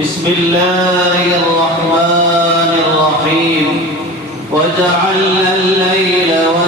بسم الله الرحمن الرحيم. وجعلنا الليل والنهار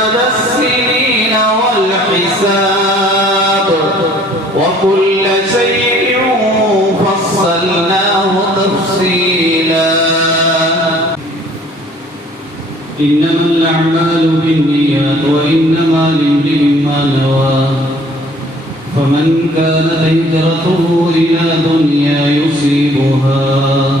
هجرته إلى دنيا يصيبها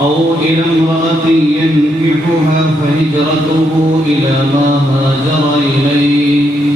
أو إلى امرأة ينكحها فهجرته إلى ما هاجر إليه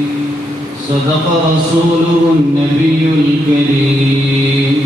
صدق رسوله النبي الكريم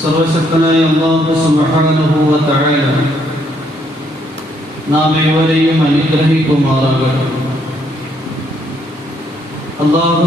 സർവശക്തനായ അള്ളാഹു സുബ്ഹാനഹു വ തആല നാം ഏവരെയും അനുഗ്രഹിക്കുമാറാകട്ടെ അള്ളാഹു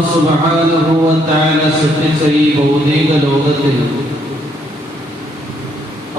തആല സൃഷ്ടിച്ച ഈ ഭൗതിക ലോകത്തിൽ.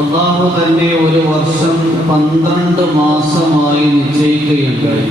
അള്ളാഹു തന്നെ ഒരു വർഷം പന്ത്രണ്ട് മാസമായി നിശ്ചയിക്കുകയുണ്ടായി.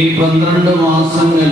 ഈ പന്ത്രണ്ട് മാസങ്ങൾ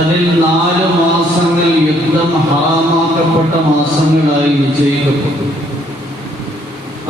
അതിൽ നാല് മാസങ്ങൾ യുദ്ധം ഹറാമാക്കപ്പെട്ട മാസങ്ങളായി നിശ്ചയിക്കപ്പെട്ടു.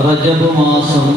റജബ് മാസം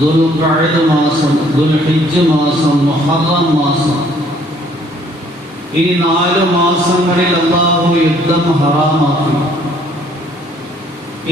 ദുൽഖഅദ് മാസം ദുൽഹിജ്ജ് മാസം മുഹറം മാസം ഈ നാല് മാസങ്ങളിൽ അള്ളാഹു യുദ്ധം ഹറാമാക്കി.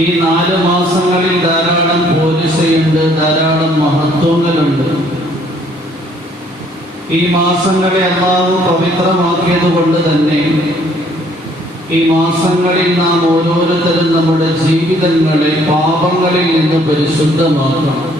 ഈ നാല് മാസങ്ങളിൽ ധാരാളം പോലീസയുണ്ട് ധാരാളം മഹത്വങ്ങളുണ്ട്. ഈ മാസങ്ങളെ അള്ളാഹു പവിത്രമാക്കിയത് കൊണ്ട് തന്നെ ഈ മാസങ്ങളിൽ നാം ഓരോരുത്തരും നമ്മുടെ ജീവിതങ്ങളെ പാപങ്ങളിൽ നിന്ന് പരിശുദ്ധമാക്കണം.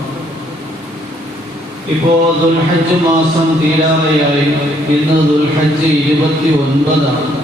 ഇപ്പോ ദുൽഹജ്ജ് മാസം തീരാറയായി ഇന്ന് ദുൽഹജ്ജ് ഇരുപത്തി ഒൻപതാണ്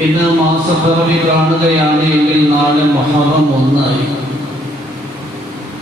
ഇന്ന് മാസപ്പിറവി കാണുകയാണ് എങ്കിൽ നാളെ മൊഹറം ഒന്നായി.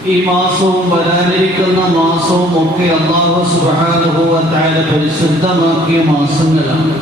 ഈ മാസവും വരാനിരിക്കുന്ന മാസവും ഒക്കെ അള്ളാഹു സുബാനുഭവത്തായ പരിശുദ്ധമാക്കിയ മാസങ്ങളാണ്.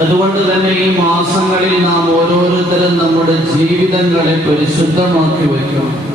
അതുകൊണ്ട് തന്നെ ഈ മാസങ്ങളിൽ നാം ഓരോരുത്തരും നമ്മുടെ ജീവിതങ്ങളെ പരിശുദ്ധമാക്കി വയ്ക്കണം.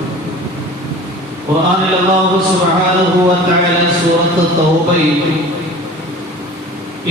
ഖുർആനിൽ അല്ലാഹു സുബ്ഹാനഹു വ തആല സൂറത്ത് തൗബയിൽ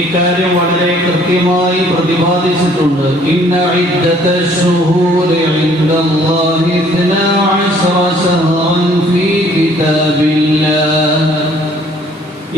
ഇക്കാര്യം വളരെ കൃത്യമായി പ്രതിപാദിച്ചിട്ടുണ്ട് ഇന്ന ഇദ്ദത ശുഹൂരി ഇൻദല്ലാഹി 12 ശഹറൻ ഫീ കിതാബില്ലാഹ്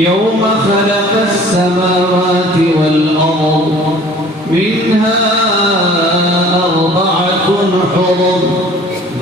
يوم خلق السماوات والأرض منها أربعة حرم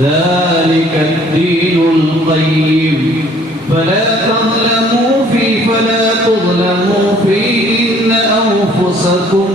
ذلك الدين الدين القيم. فلا تظلموا فيه فلا تظلموا فيهن أنفسكم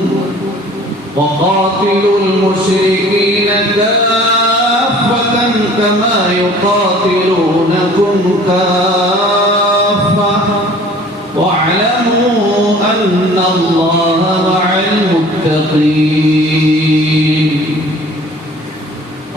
وقاتلوا المشركين كافة كما يقاتلونكم كافة. واعلموا أن الله مع المتقين.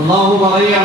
اللهم غير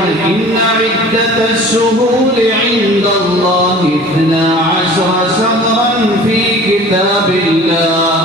ഇന്ന ഇദ്ദത الشهور عند الله 12 شهرا في كتاب الله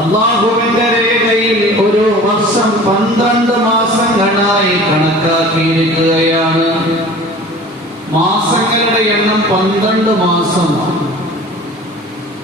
അള്ളാഹുവിന്റെ രേഖയിൽ ഒരു വർഷം പന്ത്രണ്ട് മാസങ്ങളായി കണക്കാക്കിയിരിക്കുകയാണ് മാസങ്ങളുടെ എണ്ണം പന്ത്രണ്ട് മാസമാണ്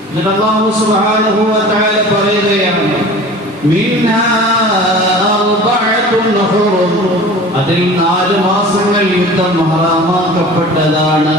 എന്നിട്ട് അല്ലാഹു സുബ്ഹാനഹു വ തആല പറയുകയാണ് മിൻഹാ അർബഅത്തുൻ ഹുറും. അതിൽ നാല് മാസങ്ങൾ യുദ്ധം ഹറാമാക്കപ്പെട്ടതാണ്.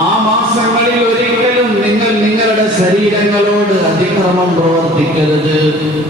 ആ മാസങ്ങളിൽ ഒരിക്കലും നിങ്ങൾ നിങ്ങളുടെ ശരീരങ്ങളോട് അതിക്രമം പ്രവർത്തിക്കരുത്.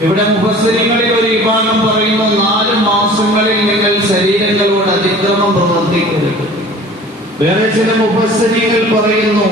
ഇവിടെ മുഖസ്വരികളിൽ ഒരു വിഭാഗം പറയുന്നു നാല് മാസങ്ങളിൽ നിങ്ങൾ ശരീരങ്ങളോട് അതിക്രമം പ്രവർത്തിക്കരുത്. വേറെ ചില മുഖസ്വരികൾ പറയുന്നു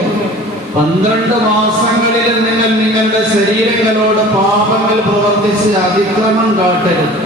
പന്ത്രണ്ട് മാസങ്ങളിൽ നിങ്ങൾ നിങ്ങളുടെ ശരീരങ്ങളോട് പാപങ്ങൾ പ്രവർത്തിച്ച് അതിക്രമം കാട്ടരുത്.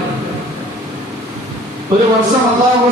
ഒരു വർഷം അള്ളാഹു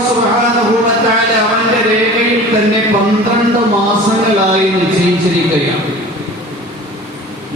അവന്റെ രേഖയിൽ തന്നെ പന്ത്രണ്ട് മാസങ്ങളായി നിശ്ചയിച്ചിരിക്കുകയാണ്.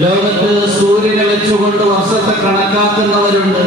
ലോകത്ത് സൂര്യനെ വെച്ചുകൊണ്ട് വർഷത്തെ കണക്കാക്കുന്നവരുണ്ട്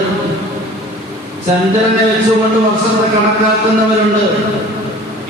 ചന്ദ്രനെ വെച്ചുകൊണ്ട് വർഷത്തെ കണക്കാക്കുന്നവരുണ്ട്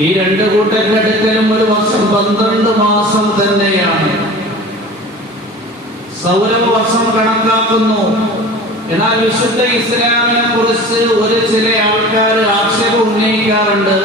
ഈ രണ്ട് കൂട്ടരുടെ അടുക്കലും ഒരു വർഷം പന്ത്രണ്ട് മാസം തന്നെയാണ്. സൗരവ വർഷം കണക്കാക്കുന്നു. എന്നാൽ വിശുദ്ധ ഇസ്ലാമിനെ കുറിച്ച് ഒരു ചില ആൾക്കാർ ആക്ഷേപം ഉന്നയിക്കാറുണ്ട്.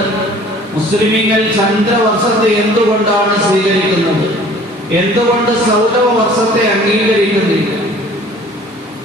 മുസ്ലിമീങ്ങൾ ചന്ദ്രവർഷത്തെ എന്തുകൊണ്ടാണ് സ്വീകരിക്കുന്നത്? എന്തുകൊണ്ട് സൗരവ വർഷത്തെ അംഗീകരിക്കുന്നില്ല?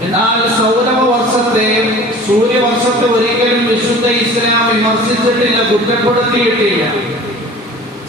എന്നാൽ സൗരഭ വർഷത്തെ സൂര്യവർഷത്തെ ഒരിക്കലും വിശുദ്ധ ഇസ്ലാം വിമർശിച്ചിട്ടില്ല കുറ്റപ്പെടുത്തിയിട്ടില്ല.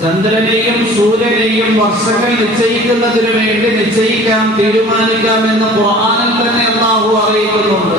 ചന്ദ്രനെയും സൂര്യനെയും വർഷങ്ങൾ നിശ്ചയിക്കുന്നതിന് വേണ്ടി നിശ്ചയിക്കാം തീരുമാനിക്കാം എന്ന് ഖുർആനിൽ തന്നെ അള്ളാഹു അറിയിക്കുന്നുണ്ട്.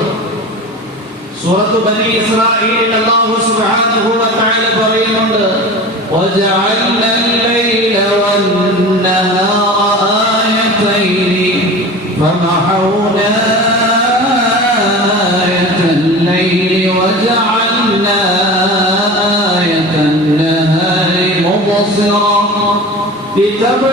സൂറത്ത് ബനി ഇസ്രായേലിൽ അല്ലാഹു സുബ്ഹാനഹു വ തആല പറയുന്നുണ്ട് വജഅൽന ലൈല വൻ-നഹാറ ആയതൈനി ഫമഹൂ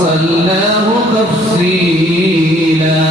فصلناه تفصيلا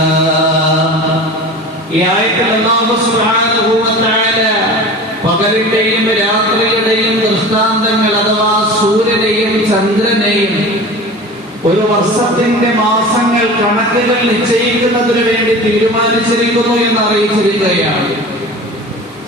ഈ ആയത്തിൽ അല്ലാഹു സുബ്ഹാനഹു വ തആല പകലിന്റെയും രാത്രിയുടെയും ദൃഷ്ടാന്തങ്ങൾ അഥവാ സൂര്യനെയും ചന്ദ്രനെയും ഒരു വർഷത്തിന്റെ മാസങ്ങൾ കണക്കുകൾ നിശ്ചയിക്കുന്നതിന് വേണ്ടി തീരുമാനിച്ചിരിക്കുന്നു എന്ന് അറിയിച്ചിരിക്കുകയാണ്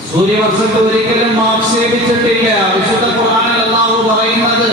സൂര്യവർഷത്തെ ഒരിക്കലും ആക്ഷേപിച്ചിട്ടില്ല വിശുദ്ധ ഖുർആനിൽ അല്ലാഹു പറയുന്നത്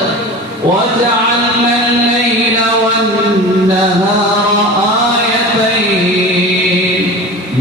وَجَعَلْنَا اللَّيْلَ وَالنَّهَارَ آيَتَيْنِ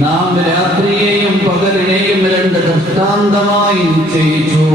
നാം രാത്രിയെയും പകലിനെയും രണ്ട് ദൃഷ്ടാന്തമായി നിശ്ചയിച്ചു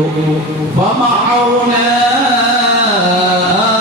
فَمَحَوْنَا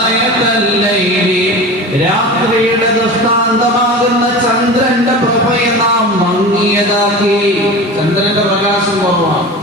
آيَةَ اللَّيْلِ രാത്രിയുടെ ദൃഷ്ടാന്തമാകുന്ന ചന്ദ്രന്റെ പ്രഭയെ നാം മങ്ങിയതാക്കി ചന്ദ്രന്റെ പ്രകാശം കുറവാണ്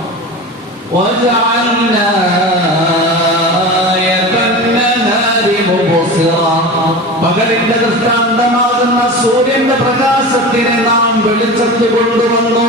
പകലിന്റെ ദൃഷ്ടാന്തമാകുന്ന സൂര്യന്റെ പ്രകാശത്തിനെ നാം വെളിച്ചത്ത് കൊണ്ടുവന്നു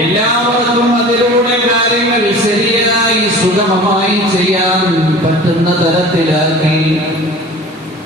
എല്ലാവർക്കും അതിലൂടെ കാര്യങ്ങൾ ശരിയായി സുഗമമായി ചെയ്യാൻ പറ്റുന്ന തരത്തിലാക്കി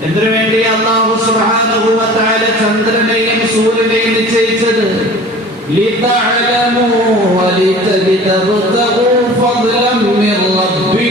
എന്തിനു വേണ്ടി അള്ളാഹു സുബ്ഹാനഹു വ തആല ചന്ദ്രനെയും സൂര്യനെയും നിശ്ചയിച്ചത് لتعلموا ولتبتغوا فضلا من ربكم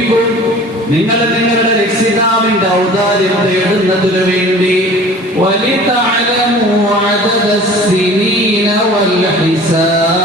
നിങ്ങൾ നിങ്ങളുടെ രക്ഷിതാവിന്റെ ഔദാര്യം തേടുന്നതിനു വേണ്ടി ولتعلموا عدد السنين والحساب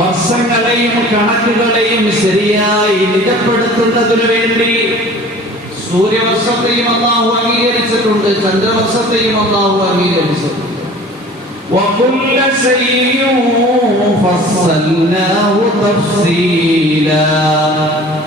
വർഷങ്ങളെയും കണക്കുകളെയും ശരിയായി നിജപ്പെടുത്തുന്നതിനു വേണ്ടി സൂര്യവർഷത്തെയും അള്ളാഹു അംഗീകരിച്ചിട്ടുണ്ട് ചന്ദ്രവർഷത്തെയും അള്ളാഹു അംഗീകരിച്ചിട്ടുണ്ട് وكل شيء فصلناه تفصيلا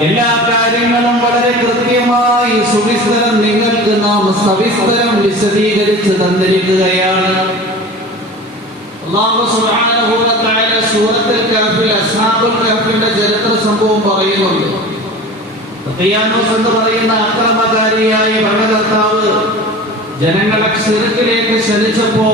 എല്ലാ കാര്യങ്ങളും വളരെ കൃത്യമായി സുവിസ്തരം നിങ്ങൾക്ക് നാം സവിസ്തരം വിശദീകരിച്ച് തന്നിരിക്കുകയാണ് അല്ലാഹു സുബ്ഹാനഹു വ തആല സൂറത്തുൽ കഹ്ഫിൽ അസ്ഹാബുൽ കഹ്ഫിന്റെ ചരിത്ര സംഭവം പറയുന്നുണ്ട് ഖിയാനോസ് എന്ന് പറയുന്ന അക്രമകാരിയായ ഭരണകർത്താവ് ജനങ്ങളെ ഷിർക്കിലേക്ക് ക്ഷണിച്ചപ്പോ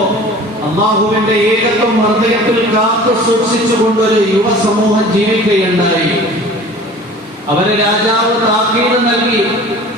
അള്ളാഹുവിന്റെ ഏകത്വം ഹൃദയത്തിൽ കാത്തു സൂക്ഷിച്ചുകൊണ്ട് ഒരു യുവസമൂഹം ജീവിക്കുകയുണ്ടായി. അവരെ രാജാവ് താക്കീത് നൽകി.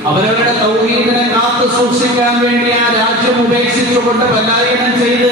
അവരവരുടെ തൗഹീദിനെ കാത്തു സൂക്ഷിക്കാൻ വേണ്ടി ആ രാജ്യം ഉപേക്ഷിച്ചുകൊണ്ട് പലായനം ചെയ്ത്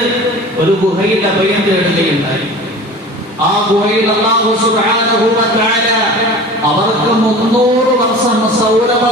ഒരു ഗുഹയിൽ അഭയം തേടുകയുണ്ടായി. ആ ഗുഹയിൽ അള്ളാഹു അവർക്ക് മുന്നൂറ് വർഷം സൗരവ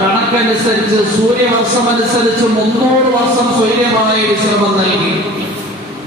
കണക്കനുസരിച്ച് സൂര്യവർഷം അനുസരിച്ച് മുന്നൂറ് വർഷം സൂര്യമായ വിശ്രമം നൽകി.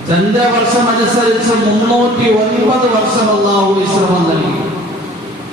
ചന്ദ്രവർഷം അനുസരിച്ച് മുന്നൂറ്റി ഒൻപത് വർഷം അള്ളാഹു വിശ്രമം നൽകി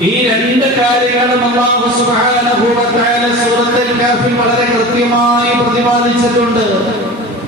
ഈ രണ്ട് കാര്യങ്ങളും അല്ലാഹു സുബ്ഹാനഹു വ തആല സൂറത്തുൽ കഹ്ഫിൽ വളരെ കൃത്യമായി പ്രതിപാദിച്ചിട്ടുണ്ട്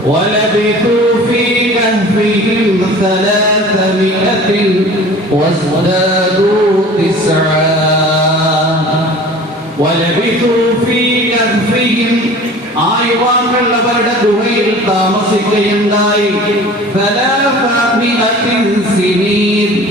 ولبثوا في كهفهم ثلاثمائة وازدادوا تسعا ഒഴിവാക്കുള്ളവരുടെ ഗുഹയിൽ താമസിക്കുകയുണ്ടായി.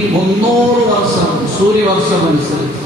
മുന്നൂറ് വർഷം സൂര്യവർഷം അനുസരിച്ച്.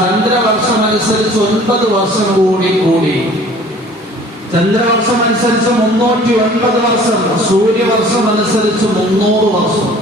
ചന്ദ്രവർഷം അനുസരിച്ച് ഒൻപത് വർഷം കൂടി കൂടി. ചന്ദ്രവർഷം അനുസരിച്ച് മുന്നൂറ്റി ഒൻപത് വർഷം സൂര്യവർഷം അനുസരിച്ച് മുന്നൂറ് വർഷം.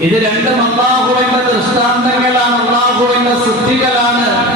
ഇത് രണ്ടും അള്ളാഹുവിന്റെ ദൃഷ്ടാന്തങ്ങളാണ് അള്ളാഹുവിന്റെ സിദ്ധികളാണ്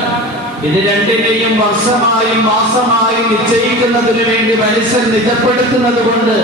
ഇത് രണ്ടിനെയും വർഷമായും മാസമായും നിശ്ചയിക്കുന്നതിന് വേണ്ടി മനുഷ്യൻ നിജപ്പെടുത്തുന്നത് കൊണ്ട്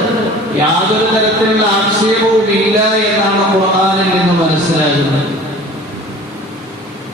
യാതൊരു തരത്തിലുള്ള ആക്ഷേപവും ഇല്ല എന്നാണ് ഖുർആനിൽ നിന്ന് മനസ്സിലാകുന്നത്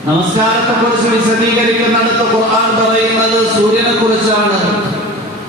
നമസ്കാരത്തെ കുറിച്ച് വിശദീകരിക്കുന്നിടത്ത് ഖുർആൻ പറയുന്നത് സൂര്യനെ കുറിച്ചാണ്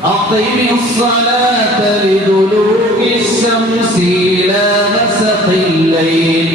أقم الصلاة لدلوك الشمس إلى غسق الليل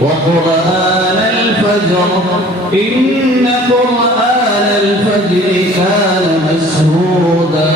وقرآن الفجر إن قرآن الفجر كان مشهودا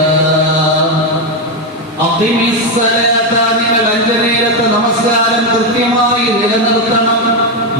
أقم الصلاة നിങ്ങൾ അഞ്ചു നേരത്തെ നമസ്കാരം കൃത്യമായി നിലനിർത്തണം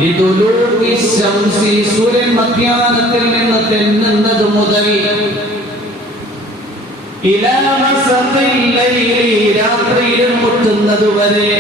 ലിദുലൂകി ശംസി സൂര്യൻ മധ്യാഹ്നത്തിൽ നിന്ന് തെന്നുന്നത് മുതൽ ഇലാ മസഖിൽ ലൈലി രാത്രിയിൽ മുട്ടുന്നത് വരെ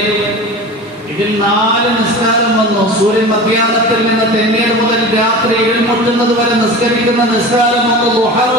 ഇതിൽ നാല് നിസ്കാരം വന്നു. സൂര്യൻ മധ്യാഹ്നത്തിൽ നിന്ന് തെന്നീർ മുതൽ രാത്രി എഴുമുട്ടുന്നത് വരെ നിസ്കരിക്കുന്ന നിസ്കാരം വന്നു. ദുഹർ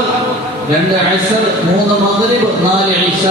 രണ്ട് അസർ മൂന്ന് മഗ്രിബ് നാല് ഇശ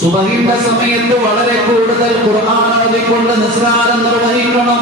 സുബഹിന്റെ സമയത്ത് വളരെ കൂടുതൽ ഖുർആൻ ഓതിക്കൊണ്ട് നിസ്കാരം നിർവഹിക്കണം.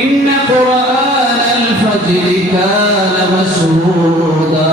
ഇന്ന ഖുർആൻ അൽ ഫജ്രി കാന മസൂദാ.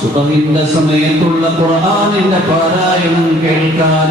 സുബഹിന്റെ സമയത്തുള്ള ഖുർആനിന്റെ പാരായണം കേൾക്കാൻ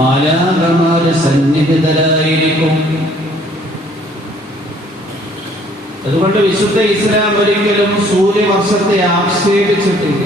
മാലാകമാര് സന്നിഹിതരായിരിക്കും. അതുകൊണ്ട് വിശുദ്ധ ഇസ്ലാം ഒരിക്കലും സൂര്യവർഷത്തെ ആക്ഷേപിച്ചിട്ടില്ല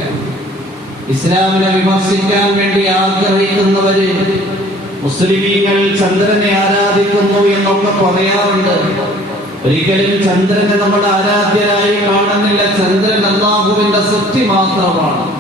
ഇസ്ലാമിനെ വിമർശിക്കാൻ വേണ്ടി ആഗ്രഹിക്കുന്നവര് മുസ്ലിമീങ്ങൾ ചന്ദ്രനെ ആരാധിക്കുന്നു എന്നൊക്കെ പറയാറുണ്ട്. ഒരിക്കലും ചന്ദ്രനെ നമ്മൾ ആരാധ്യരായി കാണുന്നില്ല. ചന്ദ്രൻ അള്ളാഹുവിന്റെ സൃഷ്ടി മാത്രമാണ്.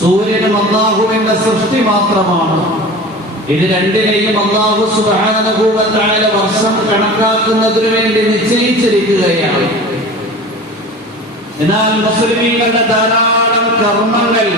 സൂര്യനും അള്ളാഹുവിന്റെ സൃഷ്ടി മാത്രമാണ്. ഇത് രണ്ടിനെയും അള്ളാഹു സുബാനുഭൂവത്തായ വർഷം കണക്കാക്കുന്നതിന് വേണ്ടി നിശ്ചയിച്ചിരിക്കുകയാണ്. എന്നാൽ മുസ്ലിമീങ്ങളുടെ ധാരാളം കർമ്മങ്ങൾ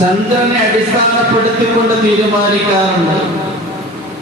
ചന്ദ്രനെ അടിസ്ഥാനപ്പെടുത്തിക്കൊണ്ട് തീരുമാനിക്കാറുണ്ട്.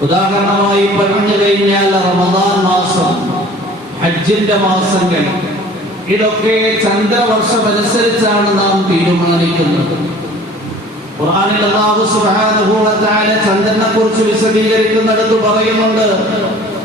ഉദാഹരണമായി പറഞ്ഞു കഴിഞ്ഞാൽ റമദാൻ മാസം. ഹജ്ജിന്റെ മാസങ്ങൾ. ഇതൊക്കെ ചന്ദ്രവർഷമനുസരിച്ചാണ് നാം തീരുമാനിക്കുന്നത്. ഖുർആനിൽ അല്ലാഹു സുബ്ഹാനഹു ചന്ദ്രനെ കുറിച്ച് വിശദീകരിക്കുന്നിടത്ത് പറയുന്നുണ്ട്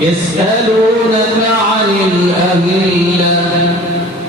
യസ്അലൂനക അനിൽ അഹില്ല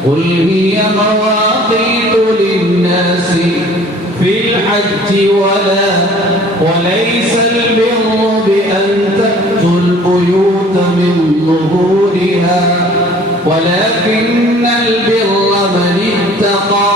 ഖുൽ ഹിയ ലിന്നാസി ഫിൽ ولكن البر من اتقى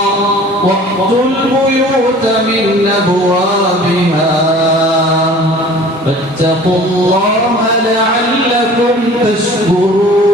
وأتوا البيوت من أبوابها فاتقوا الله لعلكم تشكرون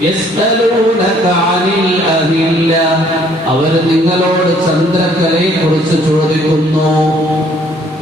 يسألونك عن الأهلة അവർ നിങ്ങളോട് ചന്ദ്രക്കലയെ കുറിച്ച് ചോദിക്കുന്നു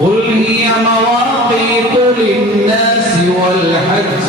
قل هي مواقيت للناس والحج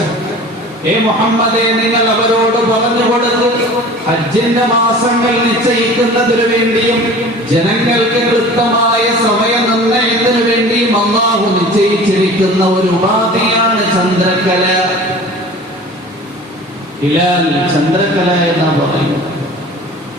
ഏ മുഹമ്മദെ നിങ്ങൾ അവരോട് പറഞ്ഞു കൊടുത്തു ഹജ്ജിന്റെ മാസങ്ങൾ നിശ്ചയിക്കുന്നതിനു വേണ്ടിയും ജനങ്ങൾക്ക് കൃത്യമായ സമയ നിർണയത്തിന് വേണ്ടിയും അള്ളാഹു നിശ്ചയിച്ചിരിക്കുന്ന ഒരു ഉപാധിയാണ് ചന്ദ്രക്കല ഹിലാൽ ചന്ദ്രക്കല എന്നാ പറയുന്നത്.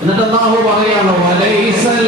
എന്നിട്ട് പറയാണ് വലൈസൽ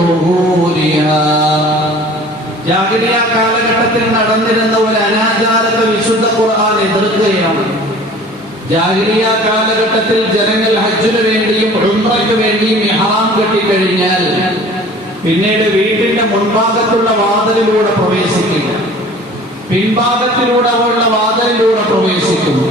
ളുഹൂരിഹാ ജാഹിലിയ കാലഘട്ടത്തിൽ നടന്നിരുന്ന ഒരു അനാചാരത്തെ വിശുദ്ധ ഖുർആൻ എതിർക്കുകയാണ്. ജാഹിലിയ കാലഘട്ടത്തിൽ ജനങ്ങൾ ഹജ്ജിന് വേണ്ടിയും ഉംറയ്ക്ക് വേണ്ടിയും ഇഹ്റാം കെട്ടിക്കഴിഞ്ഞാൽ പിന്നീട് വീട്ടിന്റെ മുൻഭാഗത്തുള്ള വാതിലിലൂടെ പ്രവേശിക്കില്ല. പിൻഭാഗത്തിലൂടെ ഉള്ള വാതിലിലൂടെ പ്രവേശിക്കുന്നു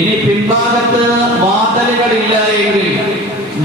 ഇനി പിൻഭാഗത്ത് വാതിലുകളില്ല എങ്കിൽ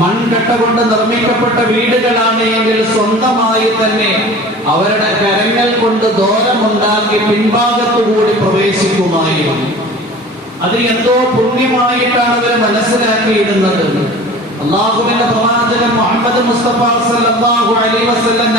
മൺകട്ട കൊണ്ട് നിർമ്മിക്കപ്പെട്ട വീടുകളാണ് എങ്കിൽ സ്വന്തമായി തന്നെ അവരുടെ കരങ്ങൾ കൊണ്ട് ദോരമുണ്ടാക്കി പിൻഭാഗത്തുകൂടി പ്രവേശിക്കുമായിരുന്നു. അത് എന്തോ പുണ്യമായിട്ടാണ് അവർ മനസ്സിലാക്കിയിരുന്നത്. അള്ളാഹുവിന്റെ പ്രവാചകൻ മുഹമ്മദ് മുസ്തഫ സല്ലല്ലാഹു അലൈഹി വസല്ലം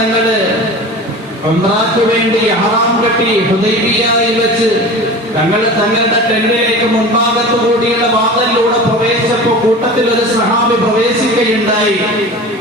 വേണ്ടി ഇഹ്റാം കെട്ടി ഹുദൈബിയയിൽ വെച്ച് തങ്ങൾ തങ്ങളുടെ ടെന്റിലേക്ക് മുൻഭാഗത്ത് കൂടിയുള്ള പ്രവേശിച്ച പ്രവേശിച്ചപ്പോ കൂട്ടത്തിൽ ഒരു സഹാബി പ്രവേശിക്കുകയുണ്ടായി.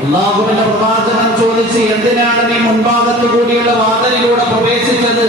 അള്ളാഹുവിന്റെ പ്രവാചകൻ ചോദിച്ച് എന്തിനാണ് നീ മുൻഭാഗത്ത് കൂടിയുള്ള വാതിലിലൂടെ പ്രവേശിച്ചത്?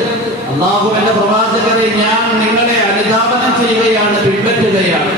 അള്ളാഹുവിന്റെ പ്രവാചകരെ ഞാൻ നിങ്ങളെ അനുധാപനം ചെയ്യുകയാണ് പിൻപറ്റുകയാണ്.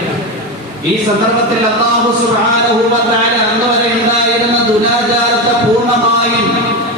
ഈ സന്ദർഭത്തിൽ അള്ളാഹു സുബ്ഹാനഹു വ തആല അന്ന് വരെ ഉണ്ടായിരുന്ന ദുരാചാരത്തെ പൂർണമായും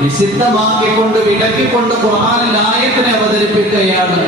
നിഷിദ്ധമാക്കിക്കൊണ്ട് വിലക്കിക്കൊണ്ട് ഖുർആാനിൽ ആയത്തിനെ അവതരിപ്പിക്കുകയാണ്.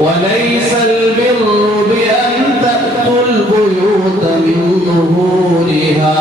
وَلَيْسَ الْبِرُّ بِأَن تَأْتُوا الْبُيُوتَ مِن ظُهُورِهَا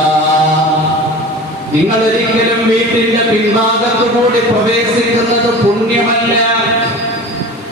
നിങ്ങൾ ഒരിക്കലും വീട്ടിന്റെ പിൻഭാഗത്തു കൂടി പ്രവേശിക്കുന്നത് പുണ്യമല്ല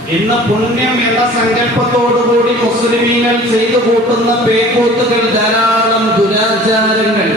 ഇന്ന് പുണ്യം എന്ന സങ്കല്പത്തോടുകൂടി മുസ്ലിമീങ്ങൾ ചെയ്തു കൂട്ടുന്ന പേക്കൂത്തുകൾ ധാരാളം ദുരാചാരങ്ങൾ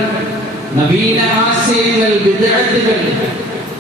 നവീന ആശയങ്ങൾ വിദഗ്ധകൾ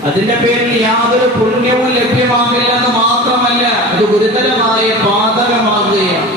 അതിന്റെ പേരിൽ യാതൊരു പുണ്യവും ലഭ്യമാകില്ല എന്ന് മാത്രമല്ല അത് ഗുരുതരമായ പാതകമാകുകയാണ്.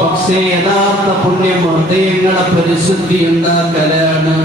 പക്ഷേ യഥാർത്ഥ പുണ്യം ഹൃദയങ്ങളെ പരിശുദ്ധി ഉണ്ടാക്കലാണ്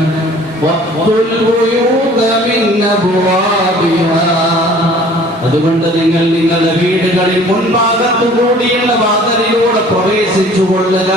അതുകൊണ്ട് നിങ്ങൾ നിങ്ങളുടെ വീടുകളിൽ മുൻഭാഗത്തുകൂടിയുള്ള വാതിലിലൂടെ പ്രവേശിച്ചു കൊള്ളുക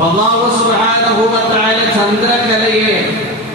വ തആല ചന്ദ്രകലയെ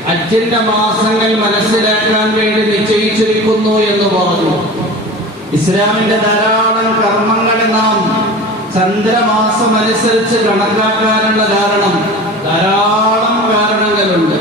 അജ്ജിന്റെ മാസങ്ങൾ മനസ്സിലാക്കാൻ വേണ്ടി നിശ്ചയിച്ചിരിക്കുന്നു എന്ന് പറഞ്ഞു. ഇസ്ലാമിന്റെ ധാരാളം കർമ്മങ്ങളെ നാം ചന്ദ്രമാസം അനുസരിച്ച് കണക്കാക്കാനുള്ള കാരണം ധാരാളം കാരണങ്ങളുണ്ട്.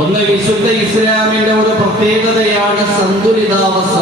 ഒന്ന് വിശുദ്ധ ഇസ്ലാമിന്റെ ഒരു പ്രത്യേകതയാണ് സന്തുലിതാവസ്ഥ.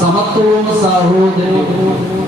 സമത്വവും സാഹോദര്യവും.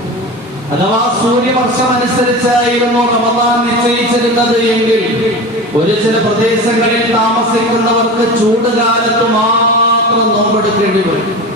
അഥവാ സൂര്യവർഷം അനുസരിച്ചായിരുന്നു റമദാൻ നിശ്ചയിച്ചിരുന്നത് എങ്കിൽ ഒരു ചില പ്രദേശങ്ങളിൽ താമസിക്കുന്നവർക്ക് ചൂട് ചൂടുകാലത്ത് മാത്രം നോമ്പെടുക്കേണ്ടി വരും.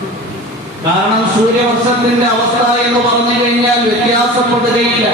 കാരണം സൂര്യവർഷത്തിന്റെ അവസ്ഥ എന്ന് പറഞ്ഞു കഴിഞ്ഞാൽ വ്യത്യാസപ്പെടുകയില്ല.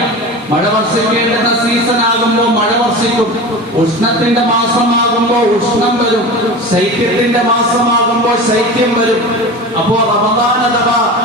മഴ വർഷിക്കേണ്ടുന്ന സീസൺ ആകുമ്പോൾ മഴ വർഷിക്കും. ഉഷ്ണത്തിന്റെ മാസമാകുമ്പോൾ ഉഷ്ണം വരും. ശൈത്യത്തിന്റെ മാസമാകുമ്പോൾ ശൈത്യം വരും. അപ്പോ റമദാൻ അഥവാ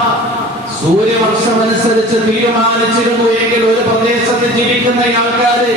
സൂര്യവർഷം അനുസരിച്ച് തീരുമാനിച്ചിരുന്നു എങ്കിൽ ഒരു പ്രദേശത്ത് ജീവിക്കുന്ന ആൾക്കാര്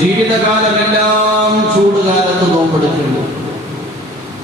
ജീവിതകാലമെല്ലാം ചൂടുകാലത്ത് നോമ്പെടുക്കുന്നു.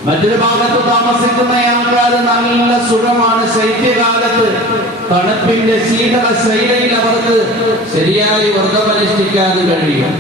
മറ്റൊരു ഭാഗത്ത് താമസിക്കുന്ന ആൾക്കാർ നല്ല സുഖമാണ്. ശൈത്യകാലത്ത് തണുപ്പിന്റെ ശീതള ശൈലയിൽ അവർക്ക് ശരിയായി വ്രതമനുഷ്ഠിക്കാൻ കഴിയും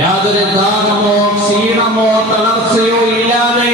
യാതൊരു ദാഹമോ ക്ഷീണമോ തളർച്ചയോ ഇല്ലാതെ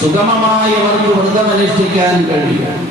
സുഗമമായി അവർക്ക് വ്രതമനുഷ്ഠിക്കാൻ കഴിയും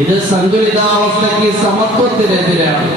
ഇത് സന്തുലിതാവസ്ഥയ്ക്ക് സമത്വത്തിനെതിരാണ്.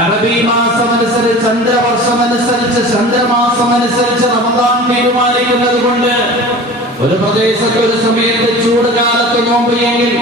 അറബി മാസം അനുസരിച്ച് ചന്ദ്രവർഷം അനുസരിച്ച് ചന്ദ്രമാസം അനുസരിച്ച് റമദാൻ തീരുമാനിക്കുന്നത് കൊണ്ട് ഒരു പ്രദേശത്ത് ഒരു സമയത്ത് ചൂട് കാലത്ത് നോമ്പിയെങ്കിൽ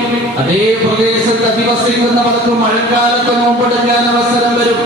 അതേ പ്രദേശത്ത് അധിവസിക്കുന്നവർക്ക് മഴക്കാലത്ത് നോമ്പെടുക്കാൻ അവസരം വരും.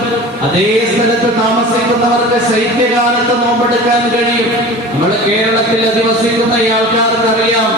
അതേ താമസിക്കുന്നവർക്ക് ശൈത്യകാലത്ത് നോമ്പെടുക്കാൻ കഴിയും. നമ്മുടെ കേരളത്തിൽ അധിവസിക്കുന്ന ആൾക്കാർക്ക് അറിയാം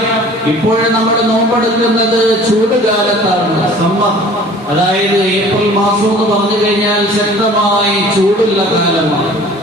ഇപ്പോൾ നമ്മൾ നോമ്പെടുക്കുന്നത് ചൂടുകാലത്താണ്. സമ്മർ അതായത് ഏപ്രിൽ മാസം എന്ന് പറഞ്ഞു കഴിഞ്ഞാൽ ശക്തമായി ചൂടുള്ള കാലമാണ്.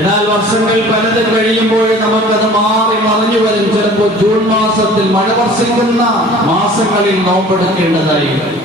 എന്നാൽ വർഷങ്ങൾ പലതും കഴിയുമ്പോൾ നമുക്കത് മാറി മറിഞ്ഞു വരും. ചിലപ്പോൾ ജൂൺ മാസത്തിൽ മഴ വർഷിക്കുന്ന മാസങ്ങളിൽ നോമ്പെടുക്കേണ്ടതായി.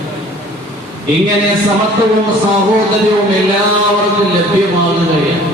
ഇങ്ങനെ സമത്വവും സഹോദര്യവും എല്ലാവർക്കും ലഭ്യമാകുകയാണ്.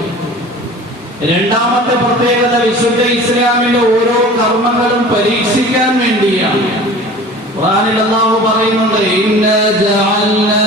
രണ്ടാമത്തെ പ്രത്യേകത വിശുദ്ധ ഇസ്ലാമിന്റെ ഓരോ കർമ്മങ്ങളും പരീക്ഷിക്കാൻ വേണ്ടിയാണ്. ഖുർആനിൽ അല്ലാഹു പറയുന്നുണ്ട് ജഅൽനാ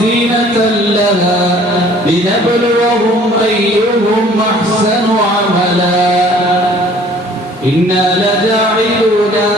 സീനതൻ ലഹാ ലിനബ്ലുവഹും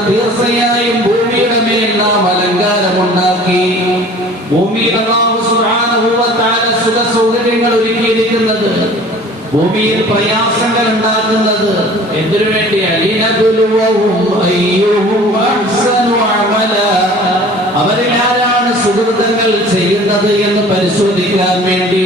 തീർച്ചയായും ഭൂമിയുടെ മേൽ നാം അലങ്കാരമുണ്ടാക്കി ഭൂമിയിൽ അല്ലാഹു സുബ്ഹാനഹു വ തആല സുഖ സൗകര്യങ്ങൾ ഒരുക്കിയിരിക്കുന്നത് ഭൂമിയിൽ പ്രയാസങ്ങൾ ഉണ്ടാക്കുന്നത് എന്തിനു വേണ്ടി സുഹൃത്തുക്കൾ അവരിൽ ആരാണ് സുഹൃതങ്ങൾ ചെയ്യുന്നത് എന്ന് പരിശോധിക്കാൻ വേണ്ടി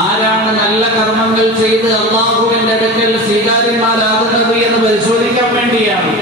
ആരാണ് നല്ല കർമ്മങ്ങൾ ചെയ്ത് അള്ളാഹുവിന്റെ അടുക്കൽ സ്വീകാര്യന്മാരാകുന്നത് എന്ന് പരിശോധിക്കാൻ വേണ്ടിയാണ്.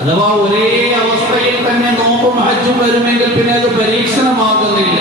അഥവാ ഒരേ അവസ്ഥയിൽ തന്നെ നോക്കും ഹജ്ജും വരുമെങ്കിൽ പിന്നെ അത് പരീക്ഷണമാകുന്നില്ല.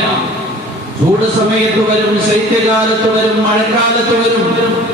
ചൂട് സമയത്ത് വരും ശൈത്യകാലത്ത് വരും മഴക്കാലത്ത് വരും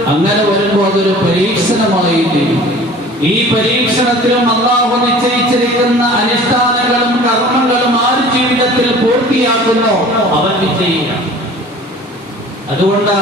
അങ്ങനെ വരുമ്പോൾ അതൊരു പരീക്ഷണമായി തീരും. ഈ പരീക്ഷണത്തിലും അള്ളാഹു നിശ്ചയിച്ചിരിക്കുന്ന അനുഷ്ഠാനങ്ങളും കർമ്മങ്ങളും ആ ജീവിതത്തിൽ പൂർത്തിയാക്കുന്നോ അവൻ വിജയിക്കാം അതുകൊണ്ട്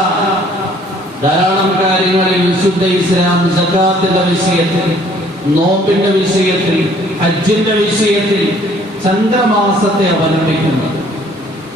ധാരാളം കാര്യങ്ങളിൽ വിശുദ്ധ ഇസ്ലാം സക്കാത്തിന്റെ വിഷയത്തിൽ നോമ്പിന്റെ വിഷയത്തിൽ ഹജ്ജിന്റെ വിഷയത്തിൽ ചന്ദ്രമാസത്തെ അവലംബിക്കുന്നത്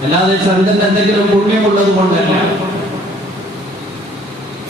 അല്ലാതെ ചന്ദ്രൻ എന്തെങ്കിലും പുണ്യമുള്ളത് കൊണ്ടല്ല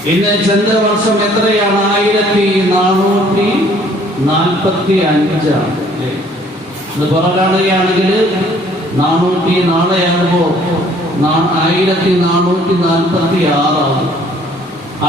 ഇന്ന് ചന്ദ്രവർഷം എത്രയാണ്? ആയിരത്തി നാനൂറ്റി നാൽപ്പത്തി അഞ്ചാണ് ഇത് പുറകാണുകയാണെങ്കിൽ നാനൂറ്റി നാളെയാകുമ്പോൾ ആയിരത്തി നാനൂറ്റി നാൽപ്പത്തി ആറാണ്.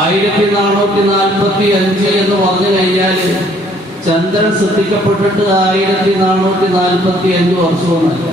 ആയിരത്തി നാനൂറ്റി നാൽപ്പത്തി അഞ്ച് എന്ന് പറഞ്ഞു കഴിഞ്ഞാൽ ചന്ദ്രൻ സൃഷ്ടിക്കപ്പെട്ടിട്ട് ആയിരത്തി നാനൂറ്റി നാൽപ്പത്തി അഞ്ച് വർഷവുമല്ല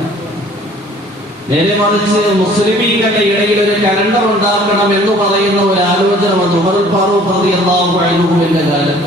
നേരെ മറിച്ച് മുസ്ലിമീങ്ങളുടെ ഇടയിൽ ഒരു കലണ്ടർ ഉണ്ടാക്കണം എന്ന് പറയുന്ന ഒരു ആലോചന വന്നു. ഉമർ ഫാറൂഖ് റളിയല്ലാഹു എന്ന കാലം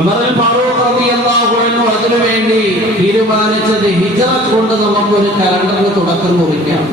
ഉമർ ഫാറൂഖ് റളിയല്ലാഹു അൻഹു അതിനുവേണ്ടി തീരുമാനിച്ചത് ഹിജ്റ കൊണ്ട് നമുക്ക് ഒരു കലണ്ടറിന് തുടക്കം കുറിക്കാം.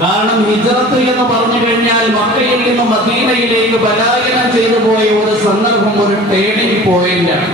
കാരണം ഹിജ്റത്ത് എന്ന് പറഞ്ഞു കഴിഞ്ഞാൽ മക്കയിൽ നിന്ന് മദീനയിലേക്ക് പലായനം ചെയ്തു പോയ ഒരു സന്ദർഭം ഒരു ടേണിംഗ് പോയിന്റാണ്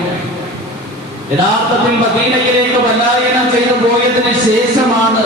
യഥാർത്ഥത്തിൽ മദീനയിലേക്ക് പലായനം ചെയ്തു പോയതിന് ശേഷമാണ്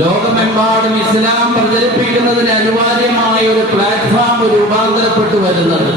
ലോകമെമ്പാടും ഇസ്ലാം പ്രചരിപ്പിക്കുന്നതിന് അനിവാര്യമായ ഒരു പ്ലാറ്റ്ഫോം രൂപാന്തരപ്പെട്ടു വരുന്നത്.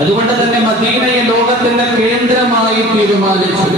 അതുകൊണ്ട് തന്നെ മദീനയെ ലോകത്തിന്റെ കേന്ദ്രമായി തീരുമാനിച്ചു.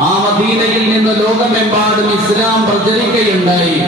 ആ മദീനയിൽ നിന്ന് ലോകമെമ്പാടും ഇസ്ലാം പ്രചരിക്കുകയുണ്ടായി.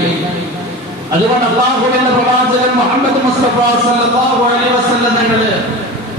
അതുകൊണ്ട് അള്ളാഹുവിന്റെ പ്രവാചകൻ മുഹമ്മദ് മുസ്തഫ സല്ലല്ലാഹു അലൈഹി വസല്ലം തങ്ങൾ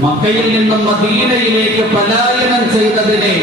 മക്കയിൽ നിന്നും മദീനയിലേക്ക് പലായനം ചെയ്തതിനെ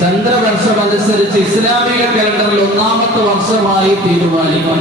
ചന്ദ്രവർഷം അനുസരിച്ച് ഇസ്ലാമിക കലണ്ടറിൽ ഒന്നാമത്തെ വർഷമായി തീരുമാനിക്കും.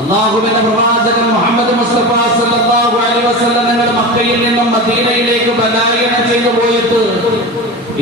അള്ളാഹുവിന്റെ പ്രവാചകൻ മുഹമ്മദ് മുസ്തഫ സല്ലല്ലാഹു അലൈഹി വസല്ലം തങ്ങൾ മക്കയിൽ നിന്നും മദീനയിലേക്ക് പലായനം ചെയ്തു പോയിട്ട്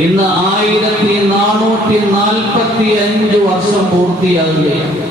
ഇന്ന് ആയിരത്തി നാനൂറ്റി നാൽപ്പത്തി അഞ്ച് വർഷം പൂർത്തിയാകുകയാണ്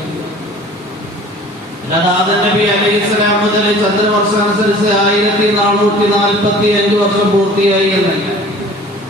അല്ലാതെ നബി അലൈഹി സ്വലാം മുതൽ ചന്ദ്രവർഷം അനുസരിച്ച് ആയിരത്തി നാനൂറ്റി നാൽപ്പത്തി അഞ്ച് പൂർത്തിയായി എന്നല്ല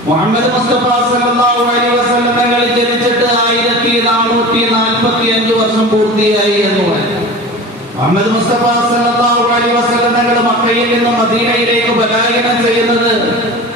മുഹമ്മദ് മുസ്തഫ സല്ലല്ലാഹു അലൈഹി വസല്ലം ജനിച്ചിട്ട് ആയിരത്തി നാനൂറ്റി നാൽപ്പത്തി അഞ്ച് വർഷം പൂർത്തിയായി എന്ന് മുഹമ്മദ് മുസ്തഫ സല്ലല്ലാഹു അലൈഹി വസല്ലം മക്കയിൽ നിന്ന് മദീനയിലേക്ക് പലായനം ചെയ്യുന്നത്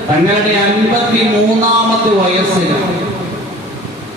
തങ്ങളുടെ അൻപത്തി മൂന്നാമത്തെ വയസ്സിലാണ്.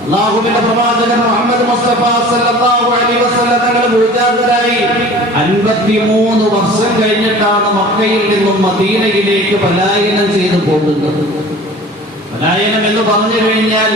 അള്ളാഹുവിന്റെ പ്രവാചകൻ മുഹമ്മദ് മുസ്തഫ സല്ലല്ലാഹു അലൈഹി വസല്ലം തങ്ങൾ മുജാഹിദരായി 53 വർഷം കഴിഞ്ഞിട്ടാണ് മക്കയിൽ നിന്നും മദീനയിലേക്ക് പലായനം ചെയ്തു പോകുന്നത്. പലായനം എന്ന് പറഞ്ഞു കഴിഞ്ഞാൽ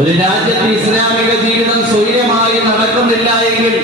ഒരു രാജ്യത്ത് ഇസ്ലാമിക ജീവിതം സ്വൈര്യമായി നടക്കുന്നില്ല എങ്കിൽ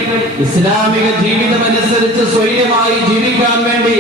ഇസ്ലാമിക ജീവിതം അനുസരിച്ച് സ്വൈര്യമായി ജീവിക്കാൻ വേണ്ടി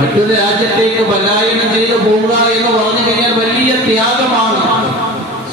മറ്റൊരു രാജ്യത്തേക്ക് പലായനം ചെയ്തു പോവുക എന്ന് പറഞ്ഞു കഴിഞ്ഞാൽ വലിയ ത്യാഗമാണ്.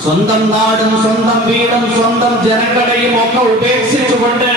സ്വന്തം നാടും സ്വന്തം വീടും സ്വന്തം ജനങ്ങളെയും ഒക്കെ ഉപേക്ഷിച്ചുകൊണ്ട്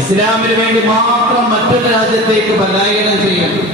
ഇസ്ലാമിന് വേണ്ടി മാത്രം മറ്റൊരു രാജ്യത്തേക്ക് പലായനം ചെയ്യണം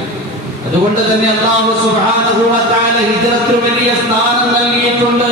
അതുകൊണ്ട് തന്നെ അള്ളാഹു സുബ്ഹാനഹു വ തആല ഹിജ്റത്തിന് വലിയ സ്ഥാനം നൽകിയിട്ടുണ്ട്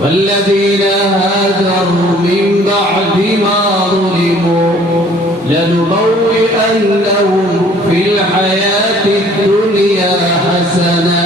والذين هاجروا من بعد ما ظلموا لنبوئنهم في الحياة الدنيا حسنة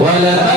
ولأجر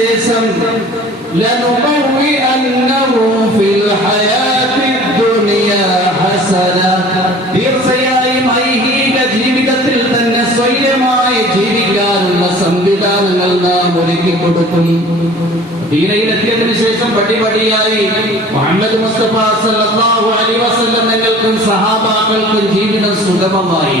സഹാബാക്കൾക്കും ജീവിതം സുഗമമായി.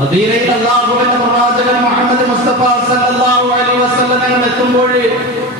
മദീനയിൽ അള്ളാഹുവിന്റെ പ്രവാചകൻ മുഹമ്മദ് മുസ്തഫ സല്ലല്ലാഹു അലൈഹി വസല്ലം എത്തുമ്പോൾ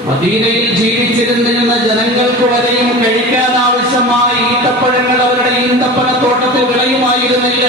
മദീനയിൽ ജീവിച്ചിരുന്നിരുന്ന ജനങ്ങൾക്ക് വരെയും കഴിക്കാൻ ആവശ്യമായ ഈത്തപ്പഴങ്ങൾ അവരുടെ ഈന്തപ്പഴത്തോട്ടത്തിൽ വിളയുമായിരുന്നില്ല.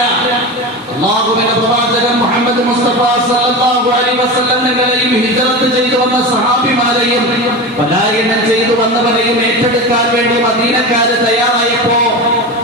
അള്ളാഹുവിന്റെ പ്രവാചകൻ മുഹമ്മദ് മുസ്തഫ സല്ലല്ലാഹു അലൈഹി വസല്ലം തങ്ങളെയും ഹിജ്റത്ത് ചെയ്തു വന്ന സഹാബിമാരെയും പലായനം ചെയ്തു വന്നവരെയും ഏറ്റെടുക്കാൻ വേണ്ടി മദീനക്കാര് തയ്യാറായപ്പോ.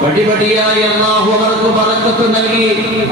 പടിപടിയായി അള്ളാഹു അവർക്ക് പറക്കത്ത് നൽകി.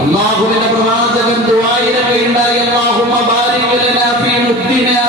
അള്ളാഹുവിന്റെ പ്രവാചകൻ ദുആയിരക്കുകയുണ്ടായി അല്ലാഹുമ്മ ബാരിക് ലനാ ഫീ മുദ്ദിനാ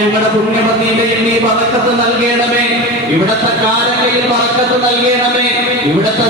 ഞങ്ങളുടെ നീ പറക്കത്ത് നൽകേണമേ. ഇവിടത്തെ ഇവിടത്തെ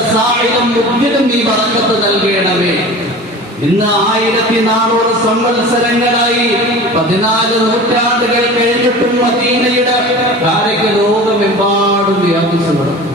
ഇന്ന് ആയിരത്തി നാനൂറ് സംവത്സരങ്ങളായി പതിനാല് നൂറ്റാണ്ടുകൾ കഴിഞ്ഞിട്ടും മദീനയുടെ കാരക ലോകമെമ്പാടും വ്യാപിച്ചു കിടക്കും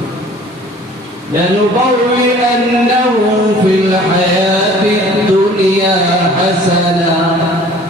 لنبوئنهم في الحياة الدنيا حسنة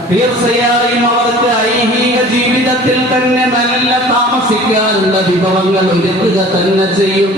തീർച്ചയായും അവർക്ക് ഐഹിക ജീവിതത്തിൽ തന്നെ നല്ല താമസിക്കാനുള്ള വിഭവങ്ങൾ ഒരുക്കുക തന്നെ ചെയ്യും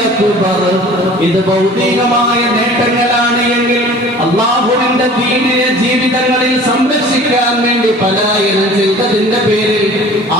അക്ബർ ഇത് ഭൗതികമായ നേട്ടങ്ങളാണ് എങ്കിൽ അള്ളാഹുവിന്റെ ദീനിനെ ജീവിതങ്ങളിൽ സംരക്ഷിക്കാൻ വേണ്ടി പലായനം ചെയ്തതിന്റെ പേരിൽ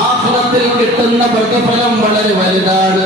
ആഹ്ലത്തിൽ കിട്ടുന്ന പ്രതിഫലം വളരെ വലുതാണ്.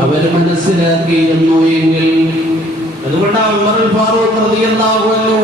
അവർ മനസ്സിലാക്കിയിരുന്നു എങ്കിൽ അതുകൊണ്ടാണ് ഉമർ ഫാറൂഖ് റളിയല്ലാഹു അൻഹു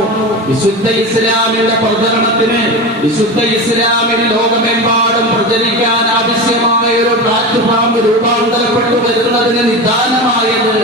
വിശുദ്ധ ഇസ്ലാമിന്റെ പ്രചരണത്തിന് വിശുദ്ധ ഇസ്ലാമിൽ ലോകമെമ്പാടും പ്രചരിക്കാൻ ആവശ്യമായ ഒരു പ്ലാറ്റ്ഫോം രൂപാന്തരപ്പെട്ടു വരുന്നതിന് നിദാനമായത്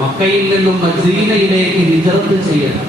മക്കയിൽ നിന്നും മദീനയിലേക്ക് ഹിജറത്ത് ചെയ്യണം.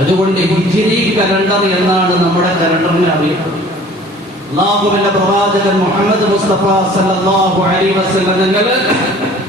അതുകൊണ്ട് ഹിജിരി കലണ്ടർ എന്നാണ് നമ്മുടെ കലണ്ടറിനെ അറിയപ്പെടുന്നത്. അള്ളാഹുവിന്റെ പ്രവാചകൻ മുഹമ്മദ് മുസ്തഫ സല്ലല്ലാഹു അലൈഹി വസല്ലം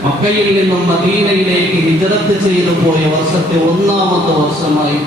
മക്കയിൽ നിന്നും മദീനയിലേക്ക് ഹിജറത്ത് ചെയ്തു പോയ വർഷത്തെ ഒന്നാമത്തെ വർഷമായി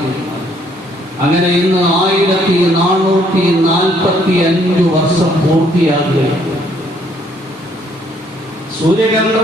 അങ്ങനെ ഇന്ന് ആയിരത്തി നാനൂറ്റി നാൽപ്പത്തി അഞ്ച് വർഷം പൂർത്തിയാകുകയാണ്.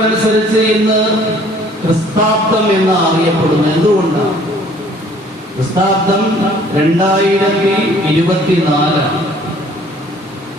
അനുസരിച്ച് ഇന്ന് ക്രിസ്താബ്ദം എന്ന് അറിയപ്പെടുന്നു. എന്തുകൊണ്ടാണ്? ക്രിസ്താബ്ദം രണ്ടായിരത്തി ഇരുപത്തിനാലാണ്.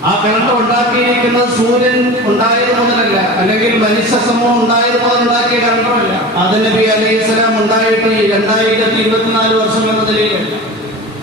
ആ കലണ്ടർ ഉണ്ടാക്കിയിരിക്കുന്നത് സൂര്യൻ ഉണ്ടായത് മുതലല്ല അല്ലെങ്കിൽ മനുഷ്യ സമൂഹം ഉണ്ടായത് മുതൽ ഉണ്ടാക്കിയ കലണ്ടറല്ല അതിന് നബി അലൈഹി സ്വലാം ഉണ്ടായിട്ട് ഈ രണ്ടായിരത്തി ഇരുപത്തിനാല് വർഷം എന്ന നിലയിൽ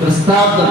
ക്രിസ്താബ്ദം.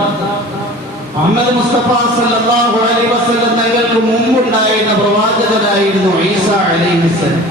മുസ്തഫ സല്ലല്ലാഹു അലൈഹി വസല്ലം തങ്ങൾക്ക് മുമ്പുണ്ടായിരുന്ന പ്രവാചകനായിരുന്നു ഈസ അലൈഹിസ്സലാം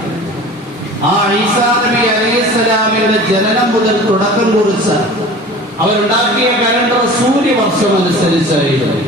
ആ ഈസാ നബി അലൈഹിസ്സലാമിന്റെ ജനനം മുതൽ തുടക്കം കുറിച്ച അവരുണ്ടാക്കിയ കലണ്ടർ സൂര്യവർഷം അനുസരിച്ചായിരുന്നു.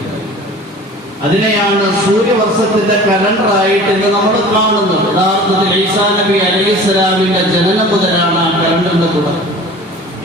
അതിനെയാണ് സൂര്യവർഷത്തിന്റെ കലണ്ടറായിട്ട് ഇന്ന് നമ്മൾ കാണുന്നത്. യഥാർത്ഥത്തിൽ ഈസാ നബി അലൈഹിസ്സലാമിന്റെ ജനനം മുതലാണ് ആ കലണ്ടറിന്റെ തുടക്കം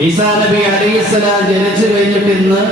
ഈസാ നബി അലൈഹിസ്സലാം ജനിച്ചു കഴിഞ്ഞിട്ട് ഇന്ന്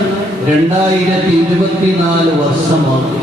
രണ്ടായിരത്തി ഇരുപത്തിനാല് വർഷമാകും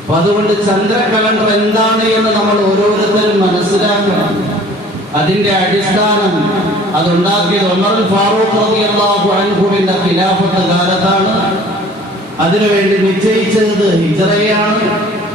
അപ്പൊ അതുകൊണ്ട് ചന്ദ്ര കലണ്ടർ എന്താണ് എന്ന് നമ്മൾ ഓരോരുത്തരും മനസ്സിലാക്കണം. അതിന്റെ അടിസ്ഥാനം അതുണ്ടാക്കിയത് ഒമർ ഫാറൂഖ് റളിയല്ലാഹു അൻഹുവിന്റെ ഖിലാഫത്ത് കാലത്താണ്. അതിനുവേണ്ടി നിശ്ചയിച്ചത് ഹിജറയാണ്.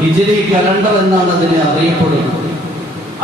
ഹിജറി കലണ്ടർ എന്നാണ് അതിനെ അറിയപ്പെടുന്നത്.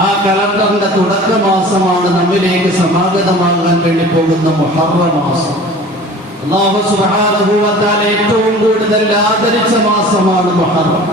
ആ കലണ്ടറിന്റെ തുടക്ക മാസമാണ് നമ്മിലേക്ക് സമാഗതമാകാൻ വേണ്ടി പോകുന്ന മുഹറ മാസം ഏറ്റവും കൂടുതൽ ആദരിച്ച മാസമാണ് മുഹറം.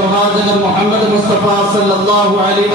പ്രവാചകൻ മുഹമ്മദ് മുസ്തഫ സല്ലല്ലാഹു അലൈഹി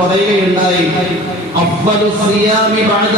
പറയുകയുണ്ടായി സിയാമി ബഅദ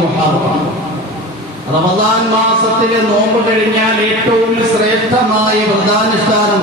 മുഹറം. റമദാൻ മാസത്തിലെ നോമ്പ് കഴിഞ്ഞാൽ ഏറ്റവും ശ്രേഷ്ഠമായ വ്രതാനുഷ്ഠാനം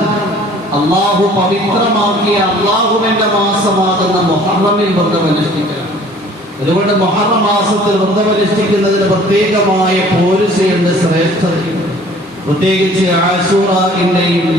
അള്ളാഹു പവിത്രമാക്കിയ അള്ളാഹുവിന്റെ മാസമാകുന്ന മൊഹറമിൽ വ്രതം അനുഷ്ഠിക്കണം. അതുകൊണ്ട് മൊഹറ മാസത്തിൽ വ്രതം അനുഷ്ഠിക്കുന്നതിന് പ്രത്യേകമായ പോലീസിന്റെ ശ്രേഷ്ഠതയുണ്ട് പ്രത്യേകിച്ച്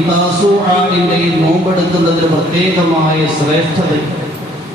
താസൂറാക്കിന്റെയും നോമ്പെടുക്കുന്നതിന് പ്രത്യേകമായ ശ്രേഷ്ഠത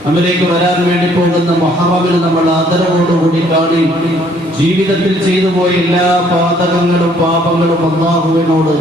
നമ്മിലേക്ക് വരാൻ വേണ്ടി പോകുന്ന മൊഹറമിന് നമ്മൾ ആദരവോടുകൂടി കാണി ജീവിതത്തിൽ ചെയ്തു പോയ എല്ലാ പാതകങ്ങളും പാപങ്ങളും അള്ളാഹുവിനോട്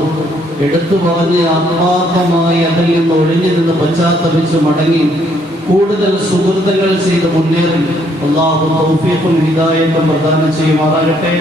എടുത്തു പറഞ്ഞ് ആത്മാർത്ഥമായി അതിൽ നിന്ന് ഒഴിഞ്ഞു നിന്ന് പശ്ചാത്തപിച്ച് മടങ്ങി കൂടുതൽ സുഹൃത്തുക്കൾ ചെയ്ത് മുന്നേറും. അള്ളാഹു തൗഫീഖും പ്രദാനം ചെയ്യുമാറാകട്ടെ.